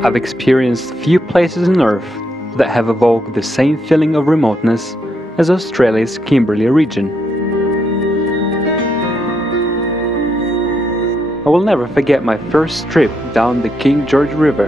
I've experienced few places on Earth that have evoked the same feeling of remoteness as Australia's Kimberley region. I will never forget my first trip down the King George River,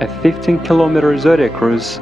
a 15 kilometer zodiac cruise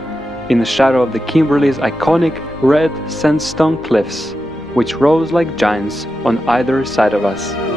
in the shadow of the Kimberley's iconic red sandstone cliffs, which rose like giants on either side of us.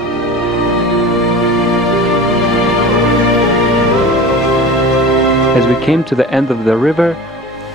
As we came to the end of the river,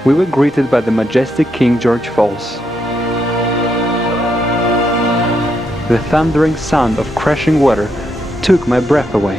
we were greeted by the majestic King George Falls. The thundering sound of crashing water took my breath away.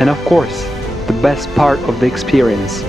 And of course, the best part of the experience,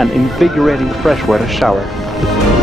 an invigorating freshwater shower.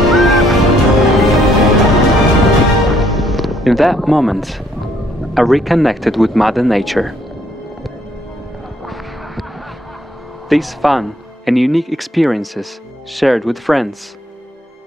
In that moment, I reconnected with Mother Nature. These fun and unique experiences, shared with friends,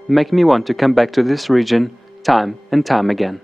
make me want to come back to this region time and time again.